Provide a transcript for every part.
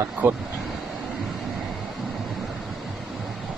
ตัดคด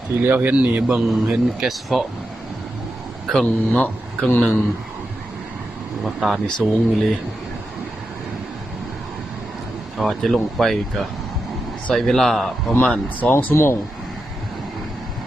ที่เลี้ยวเห็นนี่เบิ่งเห็นแกสเฟาะครึ่งเนาะครึ่งหนึ่งว่าตานี่สูงเลยถ้าจะลงไปก็ใช้เวลาประมาณสองชั่วโมง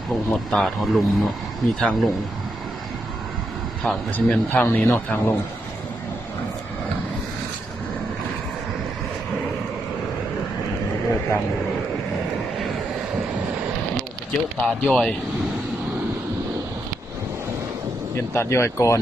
ลงหอดตาทอดลุมเนาะมีทางลง ทางก็จะเป็นทางนี้เนาะทางลง ลงลงไปเจอะตาดย่อยเห็นตาดย่อยก่อน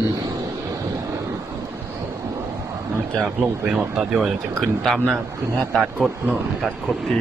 หลังจากลงไปหอดตาดย่อยแล้วจะขึ้นตามน้าขึ้นห้าตาดกดเนาะตาดกดที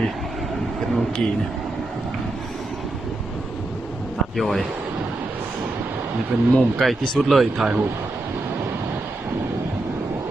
เป็นเมื่อกี้เนี่ยตาดย่อยนี่เป็นมุมใกล้ที่สุดเลยถ่ายรู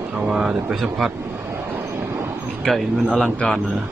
ถ้าว่าเดี๋ยวไปสัมผัสใกล้มันอลังการนะ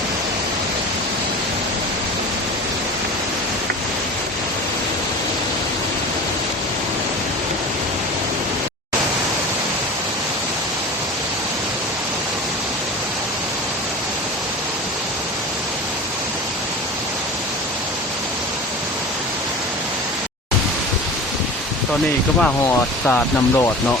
ตอนนี้ก็มาหอดสาดน้ำโดดเนาะ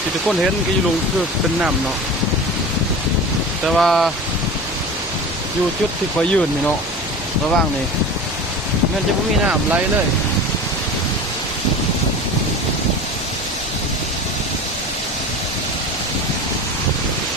ที่ทุกคนเห็นก็อยู่ลงคือเป็นน้ำเนาะแต่ว่าอยู่จุดที่คอยยืนนี่เนาะระว่างนี้มันจะไม่มีน้ำไหลเลย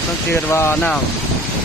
สังเกตว่าน้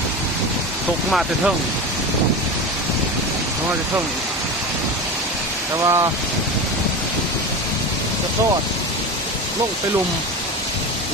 ำตกมาแต่เทิงตกมาแต่เทิงแต่ว่าะทอดลงไปลุม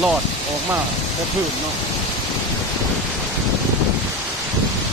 หลอดออกมาแต่พื้นเนาะ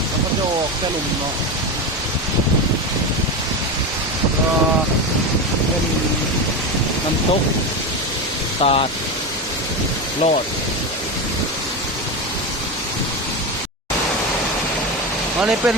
แล้วก็จะออกแต่ลุมเนาะก็เป็นน้ำตกตาดหลอดอันนี้เป็น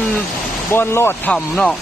บอนลอดถ้ำเนาะ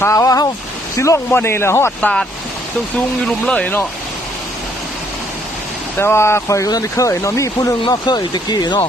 ถ้าว่าเฮาสิลงบ่อนี่แหละฮอดตาด สูงๆอยู่ลุมเลยเนาะแต่ว่าข่อยก็ยังเคยเนาะมีผู้หนึงเนาะเคยตะกี้เนาะ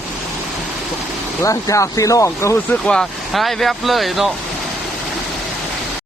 หลังจากที่น้องก็รู้สึกว่าหายแวบเลยเนาะ